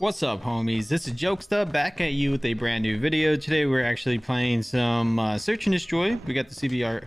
What's up homies? This is Jokesta back at you with a brand new video. Today we're actually playing some uh, Search and Destroy. We got the CBR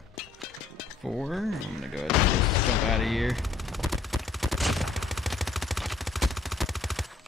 4. I'm gonna go ahead and just jump out of here.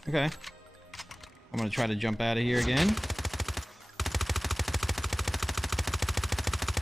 Okay. I'm gonna try to jump out of here again.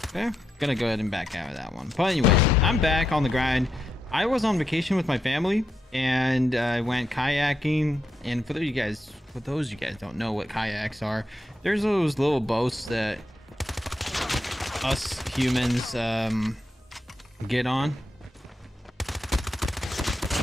Okay. Gonna go ahead and back out of that one. But anyways, I'm back on the grind. I was on vacation with my family and I uh, went kayaking. And for those you guys, for those you guys don't know what kayaks are, there's those little boats that us humans um, get on.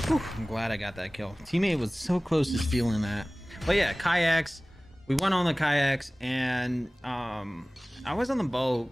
Whew, I'm glad I got that kill. Teammate was so close to stealing that. But yeah, kayaks. We went on the kayaks and um, I was on the boat.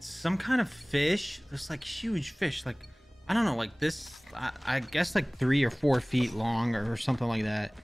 Some kind of fish. There's like huge fish, like I don't know, like this, I, I, guess like three or four feet long or something like that.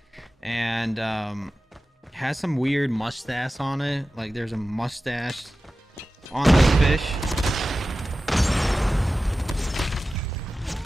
And um, has some weird mustache on it. Like there's a mustache on this fish.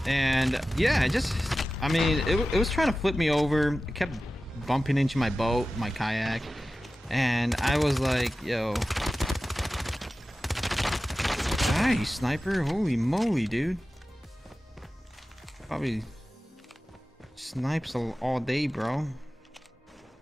And yeah, I just, I mean, it, it was trying to flip me over. It kept bumping into my boat, my kayak. And I was like, yo. Nice, sniper. Holy moly, dude. Probably snipes all day, bro.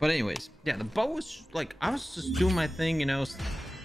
But anyways, yeah, the boat was like, I was just doing my thing, you know,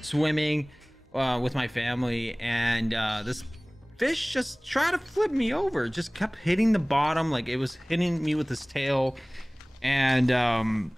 swimming uh, with my family. And uh, this fish just tried to flip me over. Just kept hitting the bottom. Like it was hitting me with his tail. And um,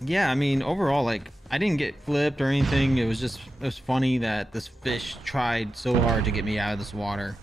yeah, I mean, overall, like I didn't get flipped or anything. It was just, it was funny that this fish tried so hard to get me out of this water.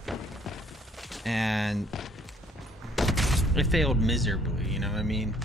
And it failed miserably, you know what I mean?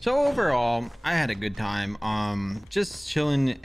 So overall, I had a good time. Um, just chilling,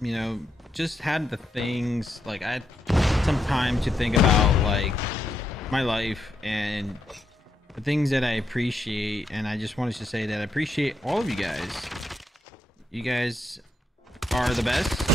you know, just had the things like I had some time to think about like my life and the things that I appreciate. And I just wanted to say that I appreciate all of you guys. You guys are the best.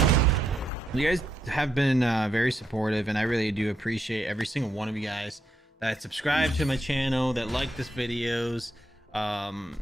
You guys have been uh, very supportive and I really do appreciate every single one of you guys that subscribe to my channel, that like this videos, um,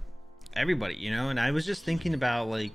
everybody, you know. And I was just thinking about like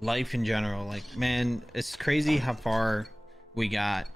life in general. Like, man, it's crazy how far we got,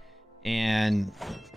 and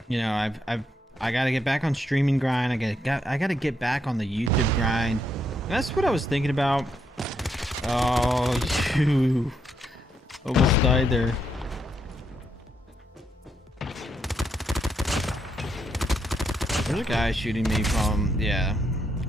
you know, I've I've I got to get back on streaming grind. I got got I got to get back on the YouTube grind. And that's what I was thinking about. Oh, you almost died there. Guy shooting me from, yeah.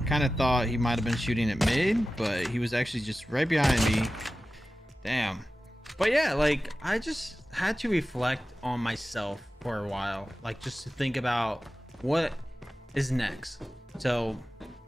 Kind of thought he might have been shooting at mid, but he was actually just right behind me. Damn. But yeah, like, I just had to reflect on myself for a while. Like, just to think about what is next. So,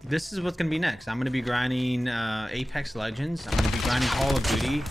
this is what's going to be next. I'm going to be grinding uh, Apex Legends. I'm going to be grinding Call of Duty.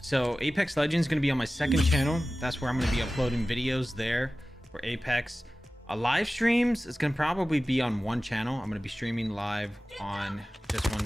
So, Apex Legends is going to be on my second channel. That's where I'm going to be uploading videos there for Apex. A live streams is gonna probably be on one channel. I'm gonna be streaming live on just one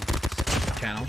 channel.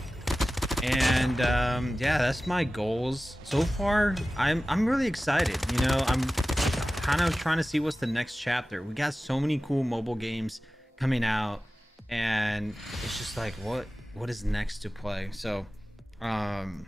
And um, yeah, that's my goals so far. I'm I'm really excited. You know, I'm kind of trying to see what's the next chapter. We got so many cool mobile games coming out, and it's just like what what is next to play. So, um,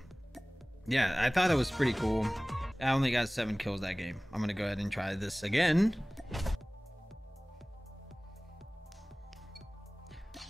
yeah, I thought that was pretty cool. I only got seven kills that game. I'm gonna go ahead and try this again.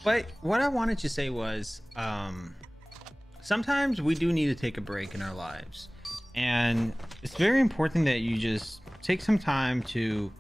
But what I wanted to say was, um, sometimes we do need to take a break in our lives. And it's very important that you just take some time to,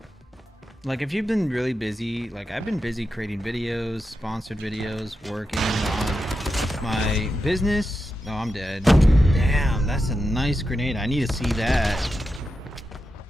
like, if you've been really busy, like, I've been busy creating videos, sponsored videos, working on my business. Oh, I'm dead. Damn, that's a nice grenade. I need to see that.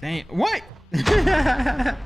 Dang, what?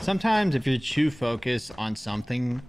Sometimes if you're too focused on something,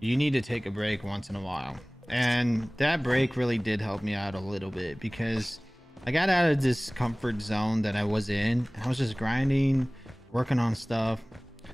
you need to take a break once in a while. And that break really did help me out a little bit because I got out of this comfort zone that I was in. I was just grinding, working on stuff,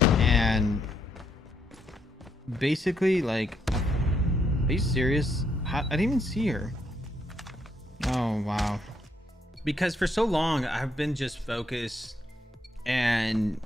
and basically, like, are you serious? I didn't even see her. Oh, wow. Because for so long, I've been just focused and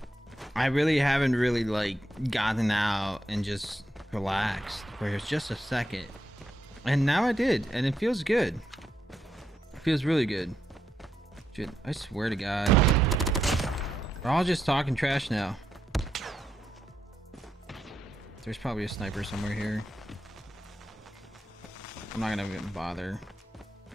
I really haven't really, like, gotten out and just relaxed for just a second And now I did, and it feels good. It feels really good. Dude, I swear to God. We're all just talking trash now. There's probably a sniper somewhere here. I'm not gonna even bother.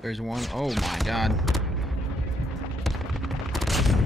There's one. Oh my god.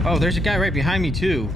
Oh, there's a guy right behind me too.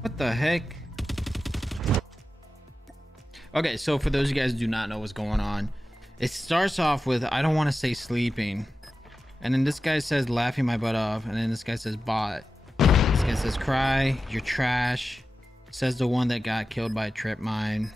What the heck? Okay, so for those of you guys do not know what's going on, it starts off with I don't want to say sleeping. And then this guy says laughing my butt off. And then this guy says bot. This guy says cry, you're trash. Says the one that got killed by a trip mine.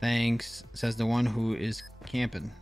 Thanks. Says the one who is camping.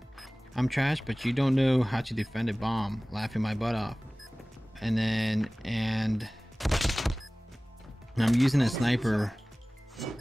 I'm trash, but you don't know how to defend a bomb. Laughing my butt off. And then, and I'm using a sniper.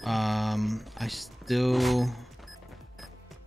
Um, I still,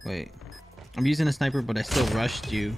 wait, I'm using a sniper, but I still rushed you.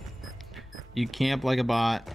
You camp like a bot.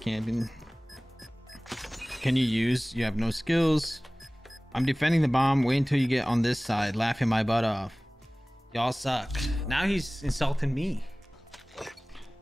Camping. Can you use? You have no skills. I'm defending the bomb. Wait until you get on this side, laughing my butt off. Y'all suck. Now he's insulting me.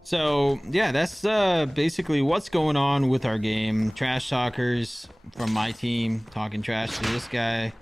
So yeah, that's uh, basically what's going on with our game. Trash talkers from my team talking trash to this guy.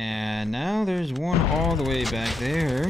And now there's one all the way back there.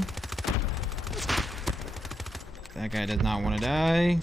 That guy does not want to die.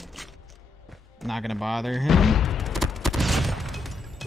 Not gonna bother him.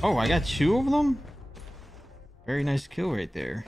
Oh, I got two of them? Very nice kill right there.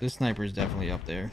This sniper is definitely up there.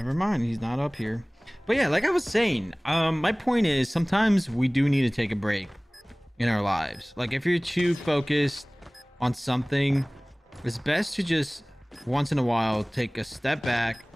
Never mind, he's not up here. But yeah, like I was saying, um, my point is sometimes we do need to take a break in our lives. Like if you're too focused on something, it's best to just once in a while take a step back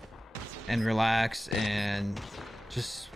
and relax and just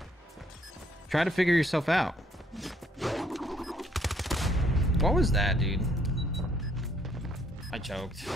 try to figure yourself out. What was that, dude? I choked.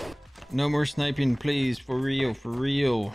No more sniping, please. For real, for real.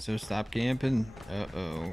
So stop camping. Uh-oh.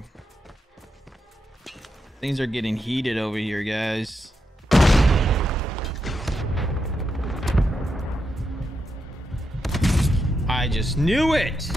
Things are getting heated over here, guys. I just knew it!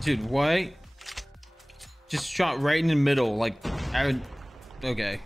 Dude, what? Just shot right in the middle. Like, I would... Okay.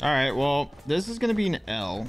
Alright, well, this is gonna be an L.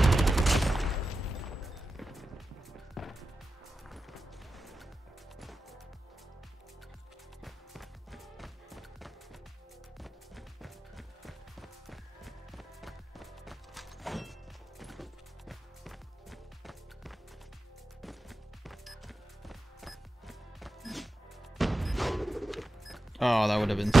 Oh, that would have been so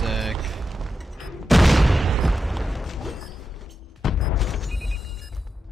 sick.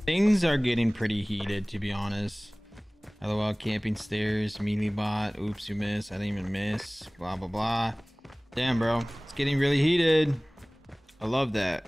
Things are getting pretty heated, to be honest. LOL, camping stairs, melee bot, oops, you missed, I didn't even miss, blah, blah, blah. Damn, bro, it's getting really heated. I love that.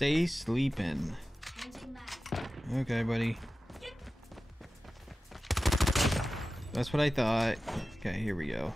Stay sleeping. Okay, buddy. That's what I thought. Okay, here we go.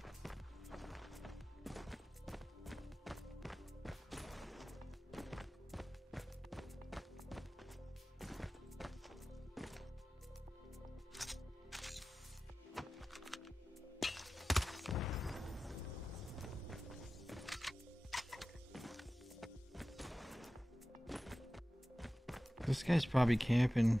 This guy's probably camping.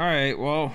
All right, well.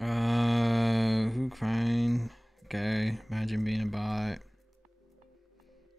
Uh, who crying? Okay, imagine being a bot.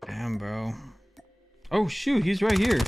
Damn, bro. Oh, shoot, he's right here.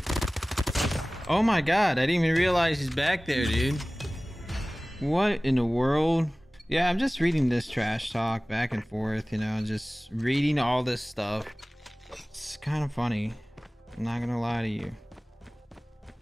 Oh my god, I didn't even realize he's back there, dude. What in the world? Yeah, I'm just reading this trash talk back and forth, you know, just reading all this stuff. It's kind of funny. I'm not gonna lie to you.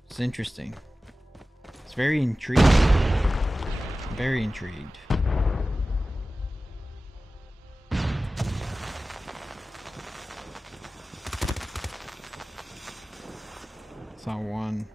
It's interesting. It's very intriguing. Very intrigued. Saw one.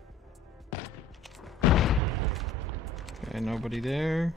Okay, nobody there.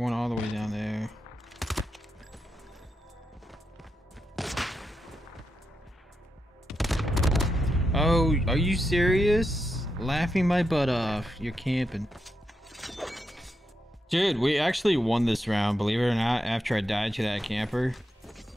One all the way down there. Oh, are you serious? Laughing my butt off. You're camping. Dude, we actually won this round, believe it or not, after I died to that camper.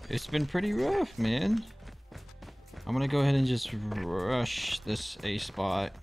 It's been pretty rough, man. I'm gonna go ahead and just rush this A spot.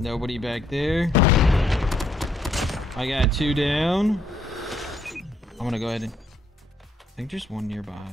Nobody back there. I got two down. I'm gonna go ahead and... I think there's one nearby.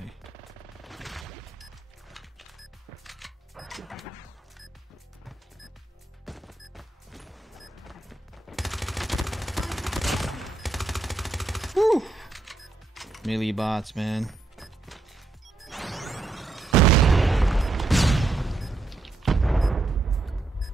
Whew. Melee bots, man.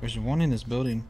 There's one in this building.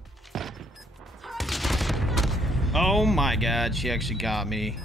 Oh my god, she actually got me.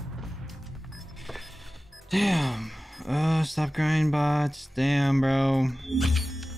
Damn. Uh, stop crying, bots. Damn, bro.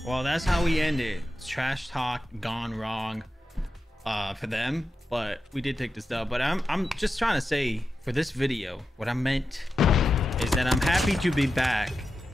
Well, that's how we end it. Trash talk gone wrong uh, for them, but we did take this dub. But I'm, I'm just trying to say for this video, what I meant is that I'm happy to be back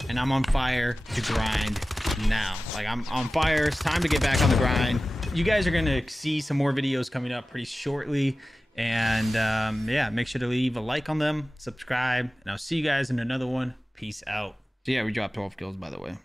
and I'm on fire to grind now. Like I'm on fire. It's time to get back on the grind. You guys are going to see some more videos coming up pretty shortly. And um, yeah, make sure to leave a like on them, subscribe, and I'll see you guys in another one. Peace out. So yeah, we dropped 12 kills, by the way.